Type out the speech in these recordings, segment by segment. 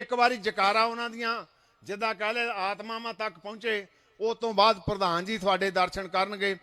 ਇੱਕ ਵਾਰੀ ਜਕਾਰਾ ਉਹਨਾਂ ਦੀਆਂ, ਜਿੱਦਾਂ ਕਹ ਲੈ ਆਤਮਾਵਾਂ ਤੱਕ ਪਹੁੰਚੇ, ਉਹ ਤੋਂ ਬਾਅਦ ਪ੍ਰਧਾਨ ਜੀ ਤੁਹਾਡੇ ਦਰਸ਼ਨ ਕਰਨਗੇ।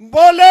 ਬੋਲੇ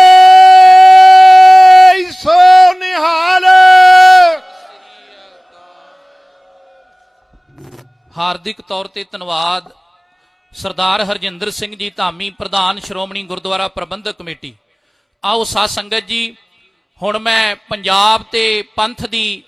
ਸੋ ਨਿਹਾਲ। ਹਾਰਦਿਕ ਤੌਰ ਤੇ ਧੰਨਵਾਦ ਸਰਦਾਰ ਹਰਜਿੰਦਰ ਸਿੰਘ ਜੀ ਧਾਮੀ, ਪ੍ਰਧਾਨ ਸ਼੍ਰੋਮਣੀ ਗੁਰਦੁਆਰਾ ਪ੍ਰਬੰਧਕ ਕਮੇਟੀ। ਆਓ ਸਾਧ ਸੰਗਤ ਜੀ, ਹੁਣ ਮੈਂ ਪੰਜਾਬ ਤੇ ਪੰਥ ਦੀ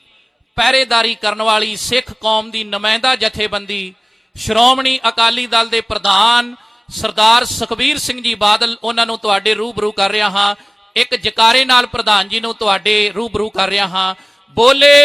ਪਹਿਰੇਦਾਰੀ ਕਰਨ ਵਾਲੀ ਸਿੱਖ ਕੌਮ ਦੀ ਨੁਮਾਇੰਦਾ ਜਥੇਬੰਦੀ ਸ਼੍ਰੋਮਣੀ ਅਕਾਲੀ ਦਲ ਦੇ ਪ੍ਰਧਾਨ ਸਰਦਾਰ ਸੁਖਬੀਰ ਸਿੰਘ ਜੀ ਬਾਦਲ ਉਹਨਾਂ ਨੂੰ ਤੁਹਾਡੇ ਰੂਬਰੂ ਕਰ ਰਿਹਾ ਹਾਂ। ਇੱਕ ਜਕਾਰੇ ਨਾਲ ਪ੍ਰਧਾਨ ਜੀ ਨੂੰ ਤੁਹਾਡੇ ਰੂਬਰੂ ਕਰ ਰਿਹਾ ਹਾਂ। ਬੋਲੇ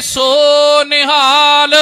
ਸੋ ਨਿਹਾਲ।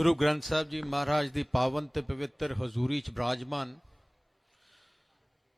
ਗੁਰੂ ਗ੍ਰੰਥ ਸਾਹਿਬ ਜੀ ਮਹਾਰਾਜ ਦੀ ਪਾਵਨ ਤੇ ਪਵਿੱਤਰ ਹਜ਼ੂਰੀ ਚ ਬਰਾਜਮਾਨ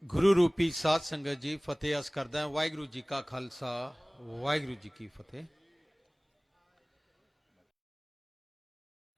ਗੁਰੂ ਰੂਪੀ ਸਾਧ ਸੰਗਤ ਜੀ, ਫਤਿਹ ਅਸ ਕਰਦਾ ਵਾਹਿਗੁਰੂ ਜੀ ਕਾ ਖਾਲਸਾ, ਵਾਹਿਗੁਰੂ ਜੀ ਕੀ ਫਤਿਹ।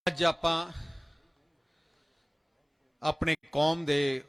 ਅੱਜ ਆਪਾਂ ਆਪਣੇ ਕੌਮ ਦੇ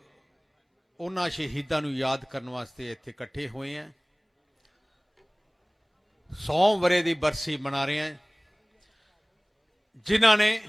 ਉਹਨਾਂ ਸ਼ਹੀਦਾਂ ਨੂੰ ਯਾਦ ਕਰਨ ਵਾਸਤੇ ਇੱਥੇ ਇਕੱਠੇ ਹੋਏ ਹਾਂ। 100 ਵਰੇ ਦੀ ਬਰਸੀ ਮਨਾ ਰਹੇ ਹਾਂ। ਜਿਨ੍ਹਾਂ ਨੇ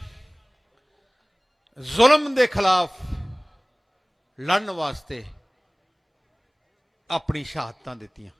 ਜ਼ੁਲਮ ਦੇ ਖਿਲਾਫ ਲੜਨ ਵਾਸਤੇ ਆਪਣੀ ਸ਼ਹਾਦਤਾਂ ਦਿੱਤੀਆਂ।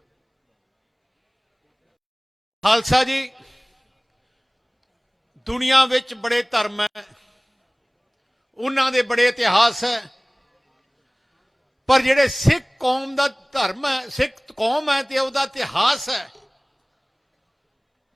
ਖਾਲਸਾ ਜੀ, ਦੁਨੀਆ ਵਿੱਚ ਬੜੇ ਧਰਮ ਹੈ, ਉਹਨਾਂ ਦੇ ਬੜੇ ਇਤਿਹਾਸ ਹੈ, ਪਰ ਜਿਹੜੇ ਸਿੱਖ ਕੌਮ ਦਾ ਧਰਮ ਹੈ, ਸਿੱਖ ਕੌਮ ਹੈ ਤੇ ਉਹਦਾ ਇਤਿਹਾਸ ਹੈ,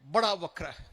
ਬੜਾ ਵੱਖਰਾ ਹੈ।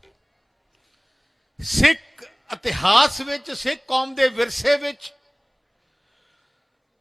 ਸਿੱਖ ਇਤਿਹਾਸ ਵਿੱਚ, ਸਿੱਖ ਕੌਮ ਦੇ ਵਿਰਸੇ ਵਿੱਚ,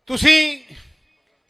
ਤੁਸੀਂ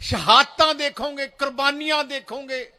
ਸ਼ਹਾਦਤਾਂ ਦੇਖੋਗੇ, ਕੁਰਬਾਨੀਆਂ ਦੇਖੋਗੇ,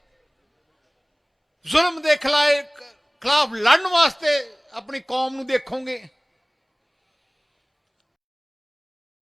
ਜ਼ੁਲਮ ਦੇ ਖਿਲਾਫ ਖਿਲਾਫ ਲੜਨ ਵਾਸਤੇ ਆਪਣੀ ਕੌਮ ਨੂੰ ਦੇਖੋਗੇ।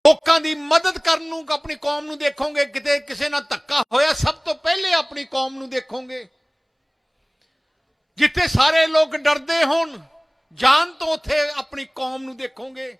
ਲੋਕਾਂ ਦੀ ਮਦਦ ਕਰਨ ਨੂੰ ਆਪਣੀ ਕੌਮ ਨੂੰ ਦੇਖੋਗੇ, ਕਿਤੇ ਕਿਸੇ ਨਾਲ ਧੱਕਾ ਹੋਇਆ, ਸਭ ਤੋਂ ਪਹਿਲੇ ਆਪਣੀ ਕੌਮ ਨੂੰ ਦੇਖੋਗੇ। ਜਿੱਥੇ ਸਾਰੇ ਲੋਕ ਡਰਦੇ ਹੋਣ ਜਾਨ ਤੋਂ ਉੱਥੇ ਆਪਣੀ ਕੌਮ ਨੂੰ ਦੇਖੋਗੇ।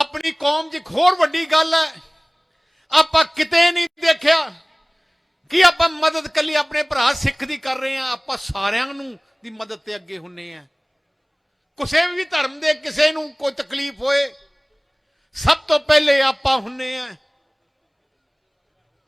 ਆਪਣੀ ਕੌਮ 'ਚ ਇੱਕ ਹੋਰ ਵੱਡੀ ਗੱਲ ਹੈ, ਆਪਾਂ ਕਿਤੇ ਨਹੀਂ ਦੇਖਿਆ ਕਿ ਆਪਾਂ ਮਦਦ ਕੱਲੀ ਆਪਣੇ ਭਰਾ ਸਿੱਖ ਦੀ ਕਰ ਰਹੇ ਆ ਆਪਾਂ ਸਾਰਿਆਂ ਨੂੰ ਦੀ ਮਦਦ ਤੇ ਅੱਗੇ ਹੁੰਨੇ ਆ ਕਿਸੇ ਵੀ ਧਰਮ ਦੇ ਕਿਸੇ ਨੂੰ ਕੋਈ ਤਕਲੀਫ ਹੋਏ, ਸਭ ਤੋਂ ਪਹਿਲੇ ਆਪਾਂ ਹੁੰਨੇ ਆ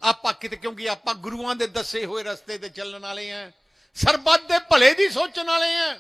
ਆਪਾਂ ਕਿਤੇ ਕਿਉਂਕਿ ਆਪਾਂ ਗੁਰੂਆਂ ਦੇ ਦੱਸੇ ਹੋਏ ਰਸਤੇ ਤੇ ਚੱਲਣ ਵਾਲੇ ਆ ਸਰਬੱਤ ਦੇ ਭਲੇ ਦੀ ਸੋਚਣ ਵਾਲੇ ਆ।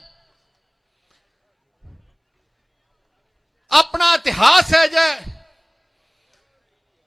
ਆਪਣਾ ਇਤਿਹਾਸ ਹੈ ਜੇ,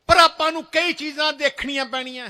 ਪਰ ਆਪਾਂ ਨੂੰ ਕਈ ਚੀਜ਼ਾਂ ਦੇਖਣੀਆਂ ਪੈਣੀਆਂ।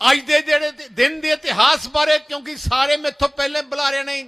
ਅੱਜ ਦੇ ਜਿਹੜੇ ਦਿਨ ਦੇ ਇਤਿਹਾਸ ਬਾਰੇ, ਕਿਉਂਕਿ ਸਾਰੇ ਮੇਥੋਂ ਪਹਿਲੇ ਬੁਲਾਰੇ ਨੇ।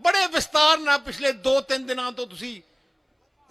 ਬੜੇ ਵਿਸਤਾਰ ਨਾਲ ਪਿਛਲੇ 2-3 ਦਿਨਾਂ ਤੋਂ ਤੁਸੀਂ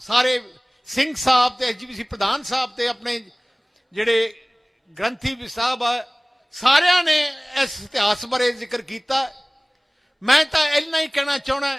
ਸਾਰੇ ਸਿੰਘ ਸਾਹਿਬ ਤੇ ਐਸਜੀਪੀਸੀ ਪ੍ਰਧਾਨ ਸਾਹਿਬ ਤੇ ਆਪਣੇ ਜਿਹੜੇ ਗ੍ਰੰਥੀ ਵੀ ਸਾਹਿਬ ਆ ਸਾਰਿਆਂ ਨੇ ਇਸ ਇਤਿਹਾਸ ਬਾਰੇ ਜ਼ਿਕਰ ਕੀਤਾ। ਮੈਂ ਤਾਂ ਇੰਨਾ ਹੀ ਕਹਿਣਾ ਚਾਹਣਾ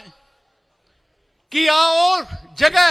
ਕਿ ਆ ਉਹ ਜਗ੍ਹਾ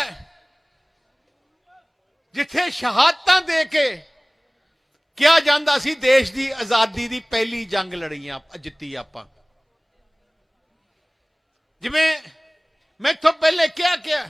ਜਿੱਥੇ ਸ਼ਹਾਦਤਾਂ ਦੇ ਕੇ ਕਿਹਾ ਜਾਂਦਾ ਸੀ ਦੇਸ਼ ਦੀ ਆਜ਼ਾਦੀ ਦੀ ਪਹਿਲੀ ਜੰਗ ਲੜੀਆਂ, ਜਿੱਤੀ ਆਪਾਂ। ਜਿਵੇਂ ਮੈਂ ਮੈਥੋਂ ਪਹਿਲੇ ਕਿਹਾ ਕਿਹਾ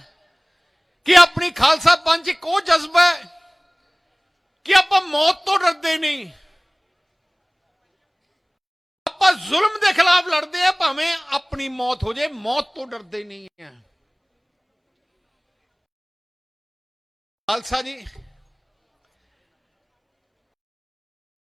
ਕਿ ਆਪਣੀ ਖਾਲਸਾ ਪੰਥ ਇੱਕ ਉਹ ਜਜ਼ਬਾ ਹੈ ਕਿ ਆਪਾਂ ਮੌਤ ਤੋਂ ਡਰਦੇ ਨਹੀਂ। ਆਪਾਂ ਜ਼ੁਲਮ ਦੇ ਖਿਲਾਫ ਲੜਦੇ ਆ, ਭਾਵੇਂ ਆਪਣੀ ਮੌਤ ਹੋ ਜਾਏ, ਮੌਤ ਤੋਂ ਡਰਦੇ ਨਹੀਂ ਆ। ਖਾਲਸਾ ਜੀ,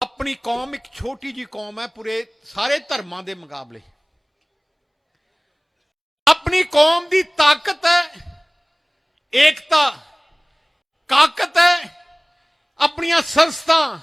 ਆਪਣੀ ਕੌਮ ਇੱਕ ਛੋਟੀ ਜੀ ਕੌਮ ਹੈ, ਪੂਰੇ ਸਾਰੇ ਧਰਮਾਂ ਦੇ ਮੁਕਾਬਲੇ। ਆਪਣੀ ਕੌਮ ਦੀ ਤਾਕਤ ਹੈ, ਏਕਤਾ ਤਾਕਤ ਹੈ, ਆਪਣੀਆਂ ਸੰਸਥਾ,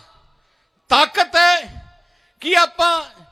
ਤਾਕਤ ਹੈ ਕਿ ਆਪਾਂ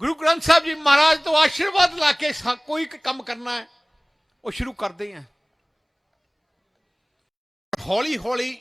ਗੁਰੂ ਗ੍ਰੰਥ ਸਾਹਿਬ ਜੀ ਮਹਾਰਾਜ ਤੋਂ ਆਸ਼ੀਰਵਾਦ ਲਾ ਕੇ ਕੋਈ ਕੰਮ ਕਰਨਾ ਹੈ, ਉਹ ਸ਼ੁਰੂ ਕਰਦੇ ਹਾਂ। ਹੌਲੀ ਹੌਲੀ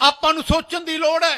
ਆਪਾਂ ਨੂੰ ਸੋਚਣ ਦੀ ਲੋੜ ਹੈ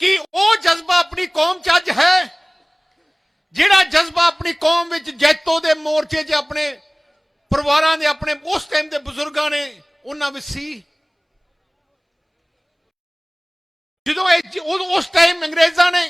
ਕਿ ਉਹ ਜਜ਼ਬਾ ਆਪਣੀ ਕੌਮ 'ਚ ਅੱਜ ਹੈ, ਜਿਹੜਾ ਜਜ਼ਬਾ ਆਪਣੀ ਕੌਮ ਵਿੱਚ ਜੈਤੋ ਦੇ ਮੋਰਚੇ 'ਚ ਆਪਣੇ ਪਰਿਵਾਰਾਂ ਦੇ ਆਪਣੇ, ਉਸ ਟਾਈਮ ਦੇ ਬਜ਼ੁਰਗਾਂ ਨੇ ਉਹਨਾਂ ਵਿੱਚ ਸੀ। ਜਦੋਂ ਉਸ ਟਾਈਮ ਅੰਗਰੇਜ਼ਾਂ ਨੇ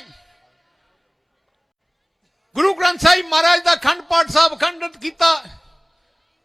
ਗੁਰੂ ਗ੍ਰੰਥ ਸਾਹਿਬ ਮਹਾਰਾਜ ਦਾ ਖੰਡ ਪਾਠ ਸਾਹਿਬ ਖੰਡਿਤ ਕੀਤਾ।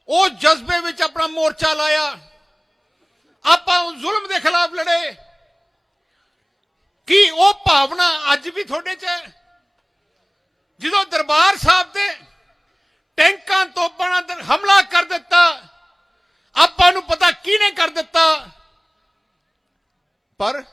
ਉਹ ਜਜ਼ਬੇ ਵਿੱਚ ਆਪਣਾ ਮੋਰਚਾ ਲਾਇਆ। ਆਪਾਂ ਉਹ ਜ਼ੁਲਮ ਦੇ ਖਿਲਾਫ ਲੜੇ। ਕੀ ਉਹ ਭਾਵਨਾ ਅੱਜ ਵੀ ਤੁਹਾਡੇ 'ਚ ਹੈ? ਜਦੋਂ ਦਰਬਾਰ ਸਾਹਿਬ ਤੇ ਟੈਂਕਾਂ ਤੋਂ ਨਾਲ ਹਮਲਾ ਕਰ ਦਿੱਤਾ, ਆਪਾਂ ਨੂੰ ਪਤਾ ਕਿਹਨੇ ਕਰ ਦਿੱਤਾ? ਪਰ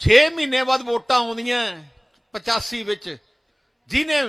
6 ਮਹੀਨੇ ਬਾਅਦ ਵੋਟਾਂ ਆਉਂਦੀਆਂ 85 ਵਿੱਚ। ਜਿਨੇ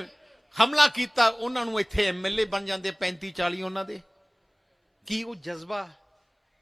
ਹਮਲਾ ਕੀਤਾ, ਉਹਨਾਂ ਨੂੰ ਇੱਥੇ ਐਮਐਲਏ ਬਣ ਜਾਂਦੇ 35 40 ਉਹਨਾਂ ਦੇ। ਕੀ ਉਹ ਜਜ਼ਬਾ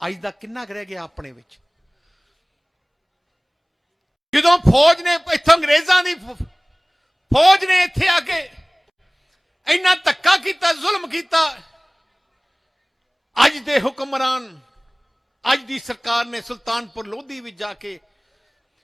ਅੱਜ ਦਾ ਕਿੰਨਾ ਕੁ ਰਹਿ ਗਿਆ ਆਪਣੇ ਵਿੱਚ? ਜਦੋਂ ਫੌਜ ਨੇ ਇੱਥੋਂ ਅੰਗਰੇਜ਼ਾਂ ਦੀ ਫੌਜ ਨੇ ਇੱਥੇ ਆ ਕੇ ਇੰਨਾ ਧੱਕਾ ਕੀਤਾ, ਜ਼ੁਲਮ ਕੀਤਾ, ਅੱਜ ਦੇ ਹੁਕਮਰਾਨ, ਅੱਜ ਦੀ ਸਰਕਾਰ ਨੇ ਸੁਲਤਾਨਪੁਰ ਲੋਧੀ ਵਿੱਚ ਜਾ ਕੇ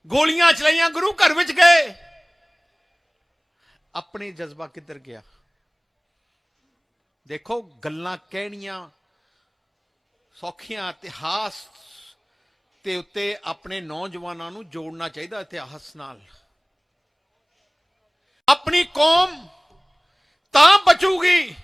ਗੋਲੀਆਂ ਚਲਾਈਆਂ, ਗੁਰੂ ਘਰ ਵਿੱਚ ਗਏ। ਆਪਣੇ ਜਜ਼ਬਾ ਕਿੱਧਰ ਗਿਆ? ਦੇਖੋ, ਗੱਲਾਂ ਕਹਿਣੀਆਂ ਸੌਖੀਆਂ, ਇਤਿਹਾਸ ਤੇ ਉੱਤੇ ਆਪਣੇ ਨੌਜਵਾਨਾਂ ਨੂੰ ਜੋੜਨਾ ਚਾਹੀਦਾ ਇਤਿਹਾਸ ਨਾਲ। ਆਪਣੀ ਕੌਮ ਤਾਂ ਬਚੂਗੀ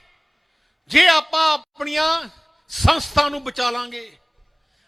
ਜੇ ਆਪਾਂ ਆਪਣੀਆਂ ਸੰਸਥਾ ਨੂੰ ਬਚਾ ਲਾਂਗੇ।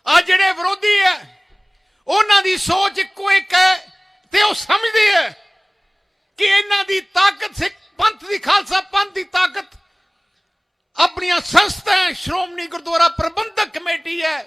ਆ ਜਿਹੜੇ ਵਿਰੋਧੀ ਹੈ, ਉਹਨਾਂ ਦੀ ਸੋਚ ਇੱਕੋ ਇੱਕ ਹੈ ਤੇ ਉਹ ਸਮਝਦੇ ਹੈ ਕਿ ਇਹਨਾਂ ਦੀ ਤਾਕਤ, ਸਿੱਖ ਪੰਥ ਦੀ, ਖਾਲਸਾ ਪੰਥ ਦੀ ਤਾਕਤ ਆਪਣੀਆਂ ਸੰਸਥਾਵਾਂ, ਸ਼੍ਰੋਮਣੀ ਗੁਰਦੁਆਰਾ ਪ੍ਰਬੰਧਕ ਕਮੇਟੀ ਹੈ।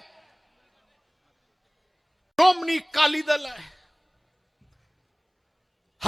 ਸ਼੍ਰੋਮਣੀ ਅਕਾਲੀ ਦਲ ਹੈ।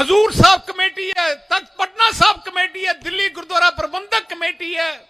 ਹਜ਼ੂਰ ਸਾਹਿਬ ਕਮੇਟੀ ਹੈ, ਤਖਤ ਪਟਨਾ ਸਾਹਿਬ ਕਮੇਟੀ ਹੈ, ਦਿੱਲੀ ਗੁਰਦੁਆਰਾ ਪ੍ਰਬੰਧਕ ਕਮੇਟੀ ਹੈ।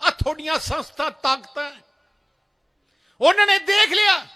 ਆ ਤੁਹਾਡੀਆਂ ਸੰਸਥਾ ਤਾਕਤਾਂ ਉਹਨਾਂ ਨੇ ਦੇਖ ਲਿਆ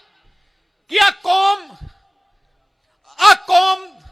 ਕਿ ਆ ਕੌਮ ਆ ਕੌਮ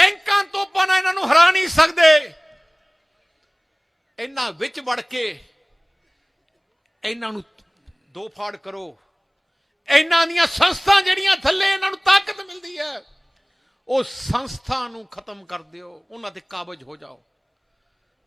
ਟੈਂਕਾਂ ਤੋਂ ਨਾਲ ਇਹਨਾਂ ਨੂੰ ਹਰਾ ਨਹੀਂ ਸਕਦੇ। ਇਹਨਾਂ ਵਿੱਚ ਵੜ ਕੇ ਇਹਨਾਂ ਨੂੰ ਦੋ ਫਾੜ ਕਰੋ। ਇਹਨਾਂ ਦੀਆਂ ਸੰਸਥਾ ਜਿਹੜੀਆਂ ਥੱਲੇ ਇਹਨਾਂ ਨੂੰ ਤਾਕਤ ਮਿਲਦੀ ਹੈ, ਉਹ ਸੰਸਥਾ ਨੂੰ ਖਤਮ ਕਰ ਦਿਓ, ਉਹਨਾਂ ਤੇ ਕਾਬਜ ਹੋ ਜਾਓ।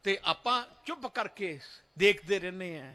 ਤੇ ਆਪਾਂ ਚੁੱਪ ਕਰਕੇ ਦੇਖਦੇ ਰਹਿੰਦੇ ਆ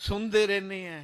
ਸੁਣਦੇ ਰਹਿੰਦੇ ਆ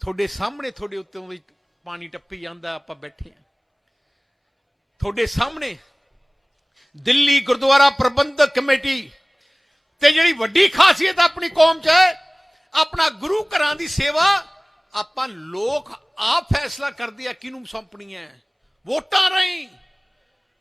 ਤੁਹਾਡੇ ਸਾਹਮਣੇ ਤੁਹਾਡੇ ਉੱਤੋਂ ਵੀ ਪਾਣੀ ਟੱਪੀ ਜਾਂਦਾ, ਆਪਾਂ ਬੈਠੇ ਆ ਤੁਹਾਡੇ ਸਾਹਮਣੇ ਦਿੱਲੀ ਗੁਰਦੁਆਰਾ ਪ੍ਰਬੰਧਕ ਕਮੇਟੀ। ਤੇ ਜਿਹੜੀ ਵੱਡੀ ਖਾਸੀਅਤ ਆਪਣੀ ਕੌਮ 'ਚ ਹੈ, ਆਪਣਾ ਗੁਰੂ ਘਰਾਂ ਦੀ ਸੇਵਾ, ਆਪਾਂ ਲੋਕ ਆਪ ਫੈਸਲਾ ਕਰਦੇ ਆ ਕਿਹਨੂੰ ਸੌਂਪਣੀ ਹੈ। ਵੋਟਾਂ ਰਾਹੀਂ।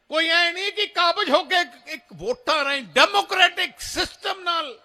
ਕੋਈ ਐ ਨਹੀਂ ਕਿ ਕਾਬਜ ਹੋ ਕੇ ਇੱਕ- ਵੋਟਾਂ ਰਾਹੀਂ ਡੈਮੋਕ੍ਰੈਟਿਕ ਸਿਸਟਮ ਨਾਲ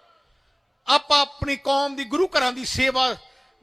ਆਪਾਂ ਆਪਣੀ ਕੌਮ ਦੀ ਗੁਰੂ ਘਰਾਂ ਦੀ ਸੇਵਾ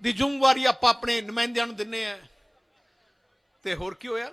ਦੀ ਜ਼ਿੰਮੇਵਾਰੀ ਆਪਾਂ ਆਪਣੇ ਨੁਮਾਇੰਦਿਆਂ ਨੂੰ ਦਿੰਨੇ ਆ। ਤੇ ਹੋਰ ਕੀ ਹੋਇਆ?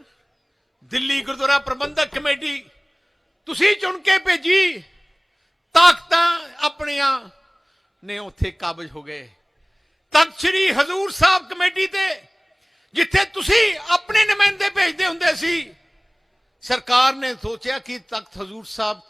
ਦਿੱਲੀ ਗੁਰਦੁਆਰਾ ਪ੍ਰਬੰਧਕ ਕਮੇਟੀ ਤੁਸੀਂ ਚੁਣ ਕੇ ਭੇਜੀ, ਤਾਕਤਾਂ ਆਪਣੀਆਂ ਨੇ ਉੱਥੇ ਕਾਬਜ ਹੋ ਗਏ। ਤਖਤ ਸ੍ਰੀ ਹਜ਼ੂਰ ਸਾਹਿਬ ਕਮੇਟੀ ਤੇ, ਜਿੱਥੇ ਤੁਸੀਂ ਆਪਣੇ ਨੁਮਾਇੰਦੇ ਭੇਜਦੇ ਹੁੰਦੇ ਸੀ, ਸਰਕਾਰ ਨੇ ਸੋਚਿਆ ਕਿ ਤਖਤ ਹਜ਼ੂਰ ਸਾਹਿਬ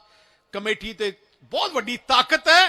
ਕਮੇਟੀ ਤੇ ਬਹੁਤ ਵੱਡੀ ਤਾਕਤ ਹੈ।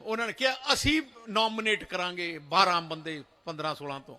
ਉਹਨਾਂ ਨੇ ਕਿਹਾ, ਅਸੀਂ ਨੋਮੀਨੇਟ ਕਰਾਂਗੇ 12 ਬੰਦੇ 15 16 ਤੋਂ।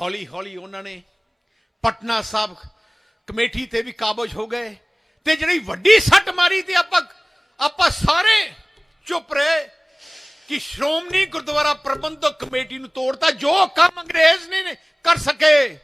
ਹੌਲੀ ਹੌਲੀ ਉਹਨਾਂ ਨੇ ਪਟਨਾ ਸਾਹਿਬ ਕਮੇਟੀ ਤੇ ਵੀ ਕਾਬਜ ਹੋ ਗਏ। ਤੇ ਜਿਹੜੀ ਵੱਡੀ ਸੱਟ ਮਾਰੀ ਤੇ ਆਪਾਂ ਆਪਾਂ ਸਾਰੇ ਚੁੱਪ ਰਹੇ ਕਿ ਸ਼੍ਰੋਮਣੀ ਗੁਰਦੁਆਰਾ ਪ੍ਰਬੰਧਕ ਕਮੇਟੀ ਨੂੰ ਤੋੜਤਾ, ਜੋ ਕੰਮ ਅੰਗਰੇਜ਼ ਨਹੀਂ ਕਰ ਸਕੇ।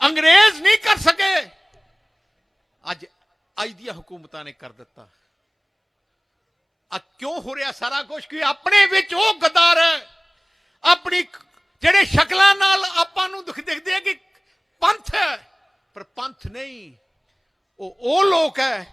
ਅੰਗਰੇਜ਼ ਨਹੀਂ ਕਰ ਸਕੇ। ਅੱਜ ਅੱਜ ਦੀਆਂ ਹਕੂਮਤਾਂ ਨੇ ਕਰ ਦਿੱਤਾ। ਆ ਕਿਉਂ ਹੋ ਰਿਹਾ ਸਾਰਾ ਕੁਝ ਕਿ ਆਪਣੇ ਵਿੱਚ ਉਹ ਗਦਾਰ ਹੈ, ਆਪਣੀ ਜਿਹੜੇ ਸ਼ਕਲਾਂ ਨਾਲ ਆਪਾਂ ਨੂੰ ਦੁੱਖ ਦਿਖਦੇ ਆ ਕਿ ਪੰਥ ਹੈ, ਪਰ ਪੰਥ ਨਹੀਂ। ਉਹ ਉਹ ਲੋਕ ਹੈ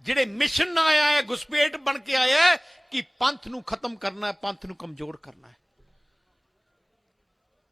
ਜਿਹੜੇ ਮਿਸ਼ਨ ਨਾਲ ਆਇਆ ਹੈ, ਗੁਸਪੇਟ ਬਣ ਕੇ ਆਇਆ ਹੈ ਕਿ ਪੰਥ ਨੂੰ ਖਤਮ ਕਰਨਾ ਹੈ, ਪੰਥ ਨੂੰ ਕਮਜ਼ੋਰ ਕਰਨਾ ਹੈ।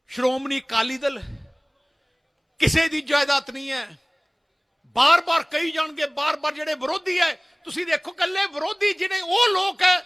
ਸ਼੍ਰੋਮਣੀ ਅਕਾਲੀ ਦਲ ਕਿਸੇ ਦੀ ਜਾਇਦਾਦ ਨਹੀਂ ਹੈ। ਬਾਰ-ਬਾਰ ਕਹੀ ਜਾਣਗੇ, ਬਾਰ-ਬਾਰ ਜਿਹੜੇ ਵਿਰੋਧੀ ਹੈ, ਤੁਸੀਂ ਦੇਖੋ ਕੱਲੇ ਵਿਰੋਧੀ ਜਿਹੜੇ ਉਹ ਲੋਕ ਹੈ,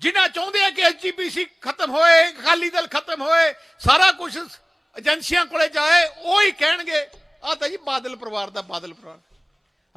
ਜਿਨ੍ਹਾਂ ਚਾਹੁੰਦੇ ਆ ਕਿ ਐਸਜੀਪੀਸੀ ਖਤਮ ਹੋਏ, ਅਕਾਲੀ ਦਲ ਖਤਮ ਹੋਏ, ਸਾਰਾ ਕੁਝ ਏਜੰਸੀਆਂ ਕੋਲੇ ਜਾਏ, ਉਹ ਹੀ ਕਹਿਣਗੇ ਆ ਤਾਂ ਜੀ ਬਾਦਲ ਪਰਿਵਾਰ ਦਾ ਬਾਦਲ ਪਰਿਵਾਰ।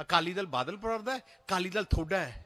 ਅਕਾਲੀ ਦਲ ਬਾਦਲ ਪਰਿਵਾਰ ਦਾ ਹੈ, ਅਕਾਲੀ ਦਲ ਤੁਹਾਡਾ ਹੈ।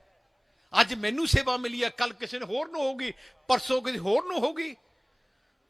ਅੱਜ ਮੈਨੂੰ ਸੇਵਾ ਮਿਲੀ ਹੈ ਕੱਲ ਕਿਸੇ ਨੇ ਹੋਰ ਨੂੰ ਹੋਊਗੀ, ਪਰਸੋਂ ਕਿਸੇ ਹੋਰ ਨੂੰ ਹੋਊਗੀ।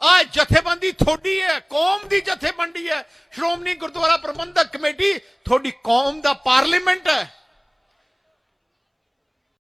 ਆ ਜਥੇਬੰਦੀ ਤੁਹਾਡੀ ਹੈ, ਕੌਮ ਦੀ ਜਥੇਬੰਦੀ ਹੈ। ਸ਼੍ਰੋਮਣੀ ਗੁਰਦੁਆਰਾ ਪ੍ਰਬੰਧਕ ਕਮੇਟੀ ਤੁਹਾਡੀ ਕੌਮ ਦਾ ਪਾਰਲੀਮੈਂਟ ਹੈ।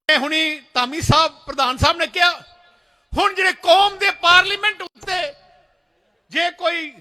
ਇਹ ਹੁਣੀ ਧਾਮੀ ਸਾਹਿਬ, ਪ੍ਰਧਾਨ ਸਾਹਿਬ ਨੇ ਕਿਹਾ, ਹੁਣ ਜਿਹੜੇ ਕੌਮ ਦੇ ਪਾਰਲੀਮੈਂਟ ਉੱਤੇ ਜੇ ਕੋਈ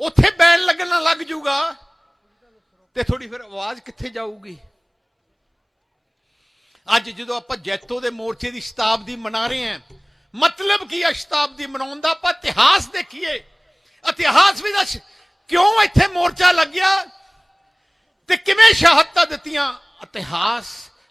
ਉੱਥੇ ਬੈਨ ਲੱਗਣਾ ਲੱਗ ਜੂਗਾ ਤੇ ਥੋੜੀ ਫਿਰ ਆਵਾਜ਼ ਕਿੱਥੇ ਜਾਊਗੀ? ਅੱਜ ਜਦੋਂ ਆਪਾਂ ਜੈਤੋ ਦੇ ਮੋਰਚੇ ਦੀ ਸ਼ਤਾਬਦੀ ਮਨਾ ਰਹੇ ਹਾਂ, ਮਤਲਬ ਕੀ ਹੈ ਸ਼ਤਾਬਦੀ ਮਨਾਉਣ ਦਾ? ਆਪਾਂ ਇਤਿਹਾਸ ਦੇਖੀਏ। ਇਤਿਹਾਸ ਵੀ ਦੱਸ, ਕਿਉਂ ਇੱਥੇ ਮੋਰਚਾ ਲੱਗਿਆ? ਤੇ ਕਿਵੇਂ ਸ਼ਹਾਦਤਾਂ ਦਿੱਤੀਆਂ? ਇਤਿਹਾਸ,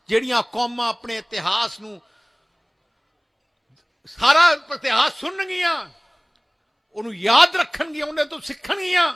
ਜਿਹੜੀਆਂ ਕੌਮਾਂ ਆਪਣੇ ਇਤਿਹਾਸ ਨੂੰ ਸਾਰਾ ਇਤਿਹਾਸ ਸੁਣਨਗੀਆਂ, ਉਹਨੂੰ ਯਾਦ ਰੱਖਣਗੀਆਂ, ਉਹਨੇ ਤੋਂ ਸਿੱਖਣਗੀਆਂ।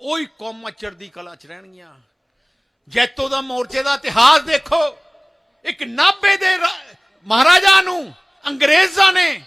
ਉਹੀ ਕੌਮਾਂ ਚੜ੍ਹਦੀ ਕਲਾ ਚ ਰਹਿਣਗੀਆਂ। ਜੈਤੋ ਦਾ ਮੋਰਚੇ ਦਾ ਇਤਿਹਾਸ ਦੇਖੋ। ਇੱਕ ਨਾਭੇ ਦੇ ਮਹਾਰਾਜਾ ਨੂੰ, ਅੰਗਰੇਜ਼ਾਂ ਨੇ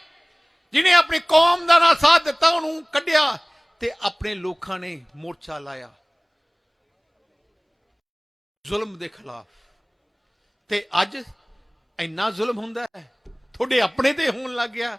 ਜਿਨੇ ਆਪਣੀ ਕੌਮ ਦਾ ਨਾਲ ਸਾਥ ਦਿੱਤਾ, ਉਹਨੂੰ ਕੱਢਿਆ ਤੇ ਆਪਣੇ ਲੋਕਾਂ ਨੇ ਮੋਰਚਾ ਲਾਇਆ। ਜ਼ੁਲਮ ਦੇ ਖਿਲਾਫ। ਤੇ ਅੱਜ ਇੰਨਾ ਜ਼ੁਲਮ ਹੁੰਦਾ ਹੈ, ਤੁਹਾਡੇ ਆਪਣੇ ਤੇ ਹੋਣ ਲੱਗ ਗਿਆ।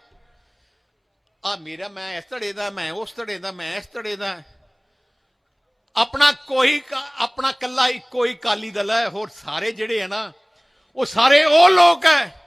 ਆ ਮੇਰਾ ਮੈਂ ਇਸ ਧੜੇ ਦਾ, ਮੈਂ ਉਸ ਧੜੇ ਦਾ, ਮੈਂ ਇਸ ਧੜੇ ਦਾ। ਆਪਣਾ ਕੋਈ ਆਪਣਾ ਕੱਲਾ ਇੱਕੋ ਹੀ ਕਾਲੀ ਦਲ ਹੈ, ਹੋਰ ਸਾਰੇ ਜਿਹੜੇ ਹੈ ਨਾ, ਉਹ ਸਾਰੇ ਉਹ ਲੋਕ ਹੈ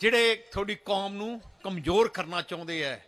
ਜਿਹੜੇ ਤੁਹਾਡੀ ਕੌਮ ਨੂੰ ਕਮਜ਼ੋਰ ਕਰਨਾ ਚਾਹੁੰਦੇ ਹੈ।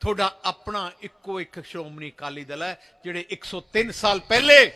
ਤੁਹਾਡਾ ਆਪਣਾ ਇੱਕੋ ਇੱਕ ਸ਼੍ਰੋਮਣੀ ਅਕਾਲੀ ਦਲ ਹੈ, ਜਿਹੜੇ 103 ਸਾਲ ਪਹਿਲੇ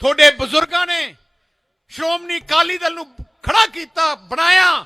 ਤੁਹਾਡੇ ਬਜ਼ੁਰਗਾਂ ਨੇ ਸ਼੍ਰੋਮਣੀ ਅਕਾਲੀ ਦਲ ਨੂੰ ਖੜਾ ਕੀਤਾ, ਬਣਾਇਆ,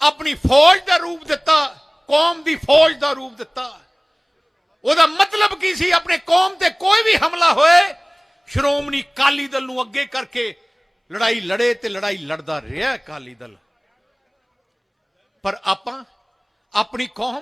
ਆਪਣੀ ਫੌਜ ਦਾ ਰੂਪ ਦਿੱਤਾ, ਕੌਮ ਦੀ ਫੌਜ ਦਾ ਰੂਪ ਦਿੱਤਾ। ਉਹਦਾ ਮਤਲਬ ਕੀ ਸੀ? ਆਪਣੇ ਕੌਮ ਤੇ ਕੋਈ ਵੀ ਹਮਲਾ ਹੋਏ ਸ਼੍ਰੋਮਣੀ ਅਕਾਲੀ ਦਲ ਨੂੰ ਅੱਗੇ ਕਰਕੇ ਲੜਾਈ ਲੜੇ ਤੇ ਲੜਾਈ ਲੜਦਾ ਰਿਹਾ ਅਕਾਲੀ ਦਲ। ਪਰ ਆਪਾਂ ਆਪਣੀ ਕੌਮ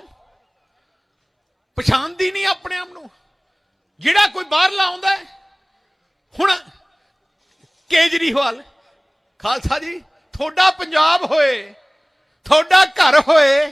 ਪਛਾਣਦੀ ਨਹੀਂ ਆਪਣੇ ਆਪ ਨੂੰ। ਜਿਹੜਾ ਕੋਈ ਬਾਹਰਲਾ ਆਉਂਦਾ ਹੈ, ਹੁਣ ਕੇਜਰੀਵਾਲ ਖਾਲਸਾ ਜੀ ਤੁਹਾਡਾ ਪੰਜਾਬ ਹੋਏ ਤੁਹਾਡਾ ਘਰ ਹੋਏ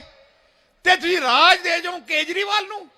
ਤੇ ਤੁਸੀਂ ਰਾਜ ਦੇ ਜਾਓ ਕੇਜਰੀਵਾਲ ਨੂੰ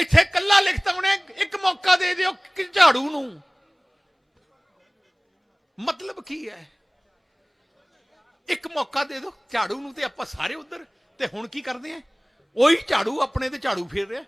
ਇੱਥੇ ਕੱਲਾ ਲਿਖਤਾ ਉਹਨੇ ਇੱਕ ਮੌਕਾ ਦੇ ਦਿਓ ਕਿ ਝਾੜੂ ਨੂੰ। ਮਤਲਬ ਕੀ ਹੈ? ਇੱਕ ਮੌਕਾ ਦੇ ਦਿਓ, ਝਾੜੂ ਨੂੰ ਤੇ ਆਪਾਂ ਸਾਰੇ ਉਧਰ। ਤੇ ਹੁਣ ਕੀ ਕਰਦੇ ਆ? ਉਹੀ ਝਾੜੂ ਆਪਣੇ ਤੇ ਝਾੜੂ ਫੇਰ ਰਿਹਾ।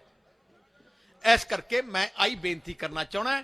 ਇਸ ਕਰਕੇ ਮੈਂ ਆਈ ਬੇਨਤੀ ਕਰਨਾ ਚਾਹਣਾ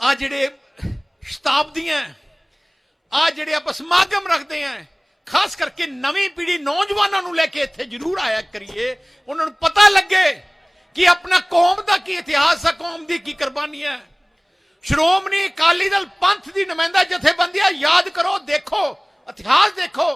ਆ ਜਿਹੜੇ ਸ਼ਤਾਬਦੀਆਂ ਆ ਜਿਹੜੇ ਆਪਾਂ ਸਮਾਗਮ ਰੱਖਦੇ ਆ ਖਾਸ ਕਰਕੇ ਨਵੀਂ ਪੀੜ੍ਹੀ ਨੌਜਵਾਨਾਂ ਨੂੰ ਲੈ ਕੇ ਇੱਥੇ ਜ਼ਰੂਰ ਆਇਆ ਕਰੀਏ। ਉਹਨਾਂ ਨੂੰ ਪਤਾ ਲੱਗੇ ਕਿ ਆਪਣਾ ਕੀ ਇਤਿਹਾਸ ਹੈ ਕੌਮ ਦੀ ਕੀ ਕੁਰਬਾਨੀ ਹੈ? ਸ਼੍ਰੋਮਣੀ ਅਕਾਲੀ ਦਲ ਪੰਥ ਦੀ ਨੁਮਾਇੰਦਾ ਜਥੇਬੰਦੀਆਂ, ਯਾਦ ਕਰੋ, ਦੇਖੋ, ਇਤਿਹਾਸ ਦੇਖੋ।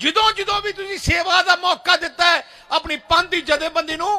ਜਦੋਂ ਜਦੋਂ ਵੀ ਤੁਸੀਂ ਸੇਵਾ ਦਾ ਮੌਕਾ ਦਿੱਤਾ ਹੈ, ਆਪਣੀ ਪੰਥ ਦੀ ਜਥੇਬੰਦੀ ਨੂੰ,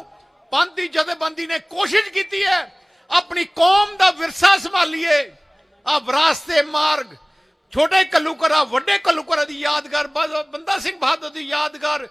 ਪੰਥ ਦੀ ਜਥੇਬੰਦੀ ਨੇ ਕੋਸ਼ਿਸ਼ ਕੀਤੀ ਹੈ, ਆਪਣੀ ਕੌਮ ਦਾ ਵਿਰਸਾ ਸੰਭਾਲੀਏ। ਆ ਵਿਰਾਸਤੇ ਮਾਰਗ, ਛੋਟੇ ਕੱਲੂਕਰਾ ਵੱਡੇ ਕੱਲੂਕਰਾ ਦੀ ਯਾਦਗਾਰ ਬੰਦਾ ਸਿੰਘ ਬਹਾਦਰ ਦੀ ਯਾਦਗਾਰ,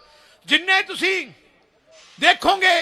ਜਿੰਨੇ ਤੁਸੀਂ ਦੇਖੋਗੇ,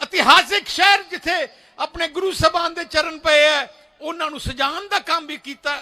ਇਤਿਹਾਸਿਕ ਸ਼ਹਿਰ ਜਿੱਥੇ ਆਪਣੇ ਗੁਰੂ ਸਾਹਿਬਾਨ ਦੇ ਚਰਨ ਪਏ ਹੈ ਉਹਨਾਂ ਨੂੰ ਸਜਾਉਣ ਦਾ ਕੰਮ ਵੀ ਕੀਤਾ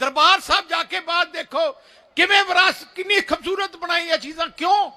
ਦਰਬਾਰ ਸਾਹਿਬ ਜਾ ਕੇ ਬਾਅਦ ਦੇਖੋ, ਕਿਵੇਂ ਵਿਰਾਸਤ, ਕਿੰਨੀ ਖੂਬਸੂਰਤ ਬਣਾਈ ਇਹ ਚੀਜ਼ਾਂ। ਕਿਉਂ?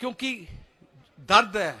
ਕਿਉਂਕਿ ਦਰਦ ਹੈ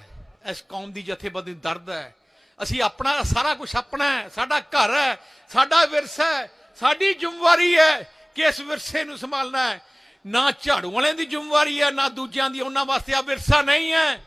ਇਸ ਕੌਮ ਦੀ ਜਥੇਬੰਦੀ ਦਰਦ ਹੈ ਅਸੀਂ ਆਪਣਾ, ਸਾਰਾ ਕੁਝ ਆਪਣਾ ਹੈ ਸਾਡਾ ਘਰ ਹੈ ਸਾਡਾ ਵਿਰਸਾ ਹੈ ਸਾਡੀ ਜ਼ਿੰਮੇਵਾਰੀ ਹੈ ਕਿ ਇਸ ਵਿਰਸੇ ਨੂੰ ਸੰਭਾਲਣਾ ਹੈ ਨਾ ਝਾੜੂ ਵਾਲਿਆਂ ਦੀ ਜ਼ਿੰਮੇਵਾਰੀ ਹੈ ਨਾ ਦੂਜਿਆਂ ਦੀ। ਉਹਨਾਂ ਵਾਸਤੇ ਆ ਵਿਰਸਾ ਨਹੀਂ ਹੈ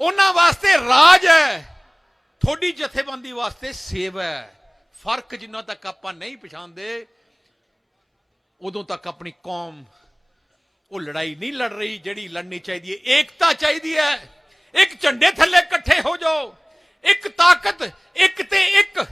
ਉਹਨਾਂ ਵਾਸਤੇ ਰਾਜ ਹੈ ਤੁਹਾਡੀ ਜਥੇਬੰਦੀ ਵਾਸਤੇ ਸੇਵਾ ਹੈ। ਫ਼ਰਕ ਜਿੰਨਾ ਤੱਕ ਆਪਾਂ ਨਹੀਂ ਪਛਾਣਦੇ, ਉਦੋਂ ਤੱਕ ਆਪਣੀ ਕੌਮ, ਉਹ ਲੜਾਈ ਨਹੀਂ ਲੜ ਰਹੀ ਜਿਹੜੀ ਲੜਨੀ ਚਾਹੀਦੀ ਹੈ। ਏਕਤਾ ਚਾਹੀਦੀ ਹੈ। ਇੱਕ ਝੰਡੇ ਥੱਲੇ ਇਕੱਠੇ ਹੋ ਜਾਓ। ਇੱਕ ਤਾਕਤ, ਇੱਕ ਤੇ ਇੱਕ।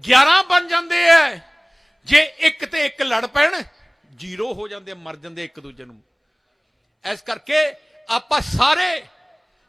11 ਬਣ ਜਾਂਦੇ ਐ ਜੇ ਇੱਕ ਤੇ ਇੱਕ ਲੜ ਪੈਣ, ਜ਼ੀਰੋ ਹੋ ਜਾਂਦੇ, ਮਰ ਜਾਂਦੇ ਇੱਕ ਦੂਜੇ ਨੂੰ। ਇਸ ਕਰਕੇ ਆਪਾਂ ਸਾਰੇ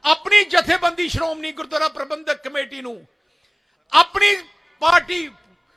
ਆਪਣੀ ਜਥੇਬੰਦੀ ਸ਼੍ਰੋਮਣੀ ਗੁਰਦੁਆਰਾ ਪ੍ਰਬੰਧਕ ਕਮੇਟੀ ਨੂੰ, ਆਪਣੀ ਪਾਰਟੀ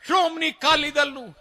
ਸ਼੍ਰੋਮਣੀ ਅਕਾਲੀ ਦਲ ਨੂੰ,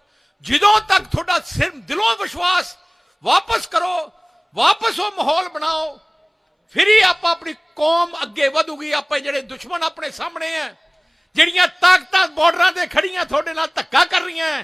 ਜਦੋਂ ਤੱਕ ਤੁਹਾਡਾ ਸਿਰ ਦਿਲੋਂ ਵਿਸ਼ਵਾਸ ਵਾਪਸ ਕਰੋ, ਵਾਪਸ ਉਹ ਮਾਹੌਲ ਬਣਾਓ, ਫਿਰ ਹੀ ਆਪਾਂ ਆਪਣੀ ਕੌਮ ਅੱਗੇ ਵਧੂਗੀ, ਆਪਾਂ ਜਿਹੜੇ ਦੁਸ਼ਮਣ ਆਪਣੇ ਸਾਹਮਣੇ ਆ ਜਿਹੜੀਆਂ ਤਾਕਤਾਂ ਬਾਰਡਰਾਂ ਤੇ ਖੜੀਆਂ ਤੁਹਾਡੇ ਨਾਲ ਧੱਕਾ ਕਰ ਰਹੀਆਂ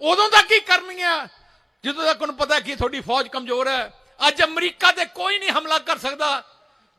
ਉਦੋਂ ਤੱਕ ਹੀ ਕਰਨੀਆਂ? ਜਦੋਂ ਤੱਕ ਉਹਨੂੰ ਪਤਾ ਕਿ ਤੁਹਾਡੀ ਫੌਜ ਕਮਜ਼ੋਰ ਹੈ ਅੱਜ ਅਮਰੀਕਾ ਤੇ ਕੋਈ ਨਹੀਂ ਹਮਲਾ ਕਰ ਸਕਦਾ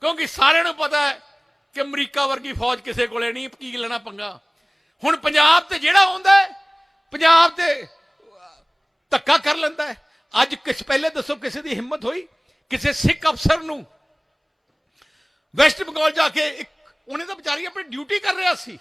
ਕਿਉਂਕਿ ਸਾਰਿਆਂ ਨੂੰ ਪਤਾ ਹੈ ਕਿ ਅਮਰੀਕਾ ਵਰਗੀ ਫੌਜ ਕਿਸੇ ਕੋਲੇ ਨਹੀਂ, ਕੀ ਲੈਣਾ ਪੰਗਾ। ਹੁਣ ਪੰਜਾਬ ਤੇ ਜਿਹੜਾ ਆਉਂਦਾ ਪੰਜਾਬ ਤੇ ਧੱਕਾ ਕਰ ਲੈਂਦਾ ਹੈ। ਅੱਜ ਕਿਸ, ਪਹਿਲੇ ਦੱਸੋ ਕਿਸੇ ਦੀ ਹਿੰਮਤ ਹੋਈ? ਕਿਸੇ ਸਿੱਖ ਅਫਸਰ ਨੂੰ? ਵੈਸਟ ਬੰਗਾਲ ਜਾ ਕੇ ਇੱਕ, ਉਹਨੇ ਤਾਂ ਵਿਚਾਰੀ ਆਪਣੀ ਡਿਊਟੀ ਕਰ ਰਿਹਾ ਸੀ।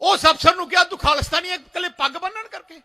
ਉਸ ਅਫਸਰ ਨੂੰ ਕਿਹਾ, ਤੂੰ ਖਾਲਿਸਤਾਨੀ ਇਕੱਲੇ ਪੱਗ ਬੰਨਣ ਕਰਕੇ?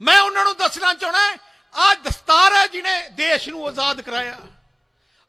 ਮੈਂ ਉਹਨਾਂ ਨੂੰ ਦੱਸਣਾ ਚਾਹਣਾ ਆ ਦਸਤਾਰ ਹੈ ਜਿਹਨੇ ਦੇਸ਼ ਨੂੰ ਆਜ਼ਾਦ ਕਰਾਇਆ।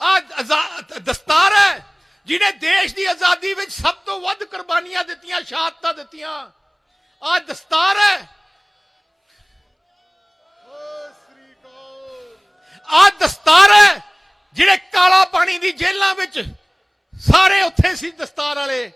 ਆ ਦਸਤਾਰ ਹੈ, ਜਿਹਨੇ ਦੇਸ਼ ਦੀ ਆਜ਼ਾਦੀ ਵਿੱਚ ਸਭ ਤੋਂ ਵੱਧ ਕੁਰਬਾਨੀਆਂ ਦਿੱਤੀਆਂ, ਸ਼ਹਾਦਤਾਂ ਦਿੱਤੀਆਂ। ਆ ਦਸਤਾਰ ਹੈ। ਆ ਦਸਤਾਰ ਹੈ, ਜਿਹੜੇ ਕਾਲਾ ਪਾਣੀ ਦੀ ਜੇਲ੍ਹਾਂ ਵਿੱਚ ਸਾਰੇ ਉੱਥੇ ਸੀ ਦਸਤਾਰ ਵਾਲੇ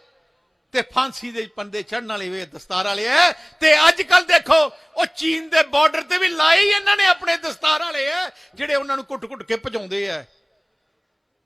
ਤੇ ਫਾਂਸੀ ਦੇ ਪੰਦੇ ਚੜਨ ਵਾਲੇ ਵੇ ਦਸਤਾਰ ਵਾਲੇ ਐ। ਤੇ ਅੱਜ ਕੱਲ ਦੇਖੋ, ਉਹ ਚੀਨ ਦੇ ਬਾਰਡਰ ਤੇ ਵੀ ਲਾਈ ਇਹਨਾਂ ਨੇ ਆਪਣੇ ਦਸਤਾਰ ਵਾਲੇ ਐ, ਜਿਹੜੇ ਉਹਨਾਂ ਨੂੰ ਕੁੱਟ-ਕੁੱਟ ਕੇ ਭਜਾਉਂਦੇ ਐ।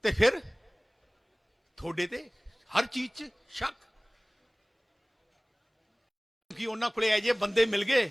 ਤੇ ਫਿਰ ਤੁਹਾਡੇ ਤੇ ਹਰ ਚੀਜ਼ 'ਚ ਸ਼ੱਕ। ਕਿ ਉਹਨਾਂ ਕੋਲੇ ਐ ਜੇ ਬੰਦੇ ਮਿਲ ਗਏ,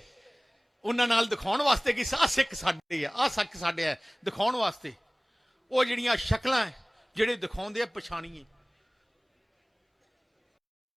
ਉਹਨਾਂ ਨਾਲ ਦਿਖਾਉਣ ਵਾਸਤੇ ਕਿ ਆਹ ਸਿੱਖ ਸਾਡੇ ਆ, ਆਹ ਸਿੱਖ ਸਾਡੇ ਆ, ਦਿਖਾਉਣ ਵਾਸਤੇ। ਉਹ ਜਿਹੜੀਆਂ ਸ਼ਕਲਾਂ ਜਿਹੜੇ ਦਿਖਾਉਂਦੇ ਆ ਪਛਾਣੀਏ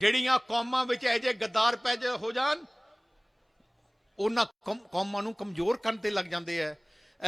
ਜਿਹੜੀਆਂ ਕੌਮਾਂ ਵਿੱਚ ਇਹ ਜੇ ਗੱਦਾਰ ਪੈ ਜੇ ਹੋ ਜਾਣ, ਉਹਨਾਂ ਕੌਮ- ਕੌਮਾਂ ਨੂੰ ਕਮਜ਼ੋਰ ਕਰਨ ਤੇ ਲੱਗ ਜਾਂਦੇ ਆ।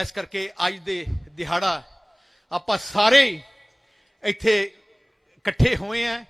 ਇਸ ਕਰਕੇ ਅੱਜ ਦੇ ਦਿਹਾੜਾ ਆਪਾਂ ਸਾਰੇ ਇੱਥੇ ਇਕੱਠੇ ਹੋਏ ਆ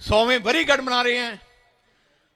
ਸੌਵੇਂ ਵਰੀਗੜ ਮਨਾ ਰਹੇ ਆ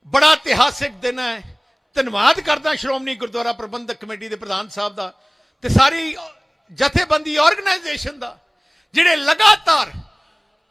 ਬੜਾ ਇਤਿਹਾਸਿਕ ਦਿਨ ਹੈ ਧੰਨਵਾਦ ਕਰਦਾ ਸ਼੍ਰੋਮਣੀ ਗੁਰਦੁਆਰਾ ਪ੍ਰਬੰਧਕ ਕਮੇਟੀ ਦੇ ਪ੍ਰਧਾਨ ਸਾਹਿਬ ਦਾ ਤੇ ਸਾਰੀ ਜਥੇਬੰਦੀ ਆਰਗੇਨਾਈਜੇਸ਼ਨ ਦਾ, ਜਿਹੜੇ ਲਗਾਤਾਰ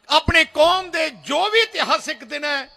ਆਪਣੇ ਕੌਮ ਦੇ ਜੋ ਵੀ ਇਤਿਹਾਸਿਕ ਦਿਨ ਹੈ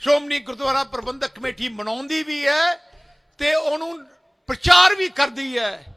ਸ਼੍ਰੋਮਣੀ ਗੁਰਦੁਆਰਾ ਪ੍ਰਬੰਧਕ ਕਮੇਟੀ ਮਨਾਉਂਦੀ ਵੀ ਹੈ ਤੇ ਉਹਨੂੰ ਪ੍ਰਚਾਰ ਵੀ ਕਰਦੀ ਹੈ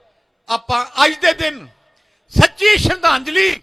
ਆਪਾਂ ਅੱਜ ਦੇ ਦਿਨ ਸੱਚੀ ਸ਼ਰਧਾਂਜਲੀ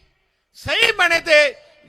ਸਹੀ ਬਣੇ ਤੇ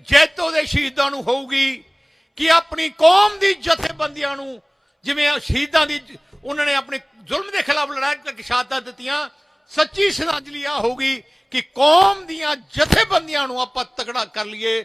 ਜੈਤੋ ਦੇ ਸ਼ਹੀਦਾਂ ਨੂੰ ਹੋਊਗੀ ਕਿ ਆਪਣੀ ਕੌਮ ਦੀ ਜਥੇਬੰਦੀਆਂ ਨੂੰ, ਜਿਵੇਂ ਸ਼ਹੀਦਾਂ ਦੀ ਉਹਨਾਂ ਨੇ ਆਪਣੇ ਜ਼ੁਲਮ ਦੇ ਖਿਲਾਫ ਲੜਾਈ ਕਰਕੇ ਸ਼ਹਾਦਤਾਂ ਦਿੱਤੀਆਂ, ਸੱਚੀ ਸ਼ਰਧਾਂਜਲੀ ਆ ਹੋਊਗੀ ਕਿ ਕੌਮ ਦੀਆਂ ਜਥੇਬੰਦੀਆਂ ਨੂੰ ਆਪਾਂ ਤਕੜਾ ਕਰ ਲਈਏ।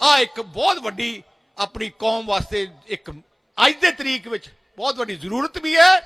ਆ ਇੱਕ ਬਹੁਤ ਵੱਡੀ ਆਪਣੀ ਕੌਮ ਵਾਸਤੇ ਇੱਕ ਅੱਜ ਦੇ ਤਰੀਕ ਵਿੱਚ ਬਹੁਤ ਵੱਡੀ ਜ਼ਰੂਰਤ ਵੀ ਹੈ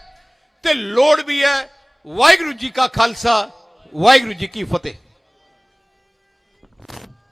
ਤੇ ਲੋੜ ਵੀ ਹੈ। ਵਾਹਿਗੁਰੂ ਜੀ ਕਾ ਖਾਲਸਾ, ਵਾਹਿਗੁਰੂ ਜੀ ਕੀ ਫਤਿਹ।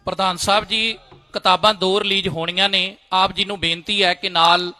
ਪ੍ਰਧਾਨ ਸਾਹਿਬ ਜੀ, ਕਿਤਾਬਾਂ ਦੋ ਰਿਲੀਜ਼ ਹੋਣੀਆਂ ਨੇ। ਆਪ ਜੀ ਨੂੰ ਬੇਨਤੀ ਹੈ ਕਿ ਨਾਲ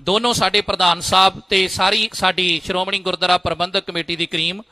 ਦੋਨੋਂ ਸਾਡੇ ਪ੍ਰਧਾਨ ਸਾਹਿਬ ਤੇ ਸਾਰੀ ਸਾਡੀ ਸ਼੍ਰੋਮਣੀ ਗੁਰਦੁਆਰਾ ਪ੍ਰਬੰਧਕ ਕਮੇਟੀ ਦੀ ਕਰੀਮ,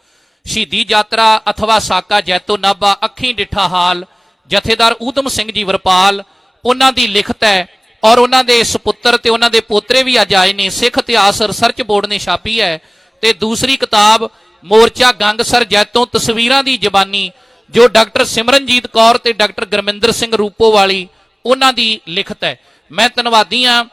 ਸ਼ਹੀਦੀ ਯਾਤਰਾ, ਅਥਵਾ ਸਾਕਾ, ਜੈਤੋ, ਨਾਭਾ, ਅੱਖੀਂ ਡਿੱਠਾ ਹਾਲ, ਜਥੇਦਾਰ ਊਧਮ ਸਿੰਘ ਜੀ ਵਰਪਾਲ, ਉਹਨਾਂ ਦੀ ਲਿਖਤ ਹੈ ਔਰ ਉਹਨਾਂ ਦੇ ਸੁਪੁੱਤਰ ਤੇ ਉਹਨਾਂ ਦੇ ਪੋਤਰੇ ਵੀ ਅੱਜ ਆਏ ਨੇ। ਸਿੱਖ ਇਤਿਹਾਸ ਰਿਸਰਚ ਬੋਰਡ ਨੇ ਛਾਪੀ ਹੈ। ਤੇ ਦੂਸਰੀ ਕਿਤਾਬ, ਮੋਰਚਾ ਗੰਗਸਰ ਜੈਤੋਂ ਤਸਵੀਰਾਂ ਦੀ ਜ਼ਬਾਨੀ ਜੋ ਡਾਕਟਰ ਸਿਮਰਨਜੀਤ ਕੌਰ ਤੇ ਡਾਕਟਰ ਗੁਰਮਿੰਦਰ ਸਿੰਘ ਰੂਪੋ ਵਾਲੀ ਉਹਨਾਂ ਦੀ ਲਿਖਤ ਹੈ। ਮੈਂ ਧੰਨਵਾਦੀ ਹਾਂ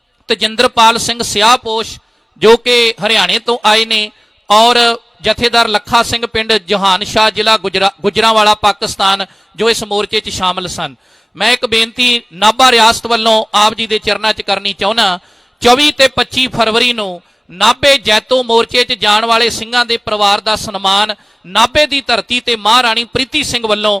ਤਜਿੰਦਰਪਾਲ ਸਿੰਘ ਸਿਆਹਪੋਸ਼ ਜੋ ਕਿ ਹਰਿਆਣੇ ਤੋਂ ਆਏ ਨੇ, ਔਰ ਜਥੇਦਾਰ ਲੱਖਾ ਸਿੰਘ ਪਿੰਡ ਜਹਾਨ ਸ਼ਾਹ ਜ਼ਿਲ੍ਹਾ ਗੁਜਰਾ, ਗੁਜਰਾਂਵਾਲਾ, ਪਾਕਿਸਤਾਨ, ਜੋ ਇਸ ਮੋਰਚੇ 'ਚ ਸ਼ਾਮਲ ਸਨ। ਮੈਂ ਇੱਕ ਬੇਨਤੀ ਨਾਭਾ ਰਿਆਸਤ ਵੱਲੋਂ ਆਪ ਜੀ ਦੇ ਚਰਨਾਂ 'ਚ ਕਰਨੀ ਚਾਹੁੰਦਾ 24 ਤੇ 25 ਫਰਵਰੀ ਨੂੰ ਨਾਭੇ ਜੈਤੋ ਮੋਰਚੇ 'ਚ ਜਾਣ ਵਾਲੇ ਸਿੰਘਾਂ ਦੇ ਪਰਿਵਾਰ ਦਾ ਸਨਮਾਨ ਨਾਭੇ ਦੀ ਧਰਤੀ ਤੇ ਮਹਾਰਾਣੀ ਪ੍ਰੀਤੀ ਸਿੰਘ ਵੱਲੋਂ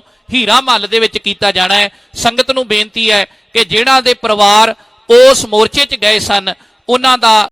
ਹੀਰਾ ਮਹੱਲ ਦੇ ਵਿੱਚ ਕੀਤਾ ਜਾਣਾ ਹੈ। ਸੰਗਤ ਨੂੰ ਬੇਨਤੀ ਹੈ ਕਿ ਜਿਹੜਾ ਦੇ ਪਰਿਵਾਰ ਉਸ ਮੋਰਚੇ 'ਚ ਗਏ ਸਨ, ਉਹਨਾਂ ਦਾ